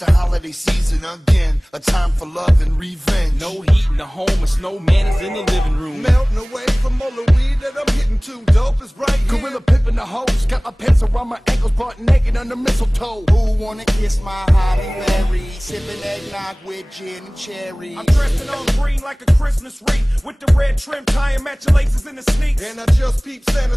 It's the holiday season again, a time for love and revenge. No heat in the home, a snowman is in the living room. Melting away from all the weed that I'm hitting too dope is right here. Gorilla pimping the hose, got my pants around my ankles, butt naked under mistletoe. Who wanna kiss my Holly Berry? Sipping eggnog with gin and cherry. I'm dressed in all green like a Christmas wreath with the red trim tie and matching laces in the sneaks. And I just peep Santa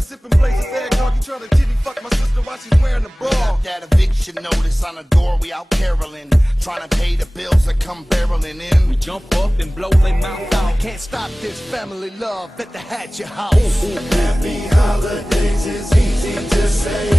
sipping blazes eggnog. He trying to titty fuck my sister while she's wearing a bra. Got that eviction notice on the door, we out caroling. Trying to pay the bills that come barreling in. We jump up and blow their mouth out. Can't stop this family love at the Hatchet House. Happy holidays is easy to say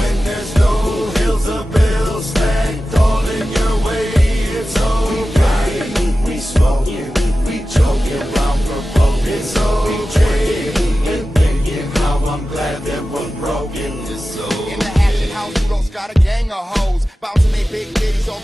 when there's no hills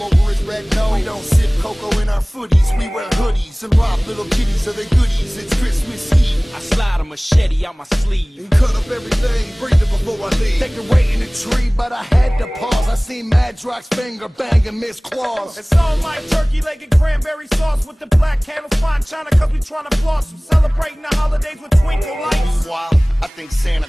all over his red nose. We don't sip cocoa in our footies. We wear hoodies and rob little kitties of their goodies. It's Christmas Eve. I slide a machete out my sleeve. and cut up everything, breathe it before I leave. Decorating the tree, but I had to pause. I seen Madrox finger banging Miss Claus. It's on like turkey leg and cranberry sauce with the black candles fine china cause we tryna floss. I'm celebrating the holidays with twinkle lights. Meanwhile, I think Santa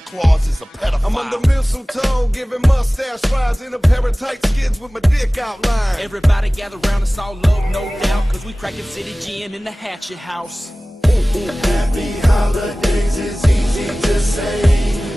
Claus is a pedophile. I'm under mistletoe, giving mustache fries in a pair of tight skins with my dick outlined. Everybody gather round, it's all love, no doubt, cause we cracking city gin in the Hatchet House. Happy holidays is easy to say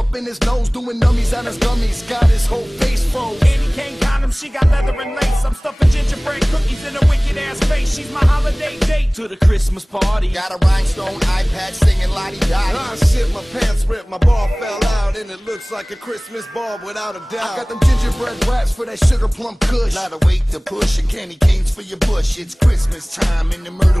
up in his nose, doing nummies on his gummies. Got his whole face froze. Andy Kane condom, she got leather and lace. I'm stuffing gingerbread cookies in a wicked ass face. She's my holiday date to the Christmas party. Got a rhinestone iPad singing Lodi Dodi. Ah shit, my pants ripped, my ball fell out, and it looks like a Christmas ball without a doubt. I got them gingerbread wraps for that sugar plum kush. Not a wait to push and candy canes for your bush. It's Christmas time in the murder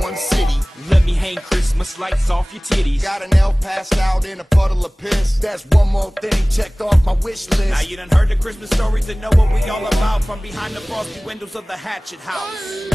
one city. Let me hang Christmas lights off your titties. Got an L passed out in a puddle of piss. That's one more thing checked off my wish list. Now you done heard the Christmas stories and know what we all about from behind the frosty windows of the Hatchet House.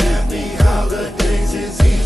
Happy holidays is easy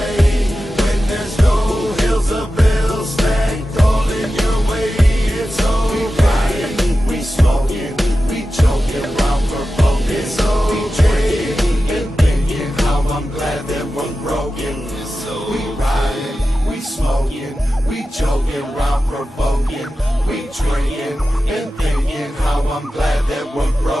We riding, we smoking, we joking, round provoking. We drinking and thinking how I'm glad that we're broken.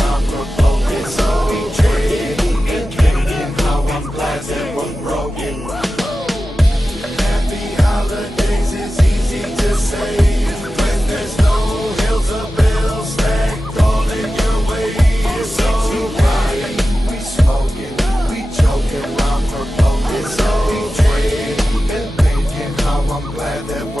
That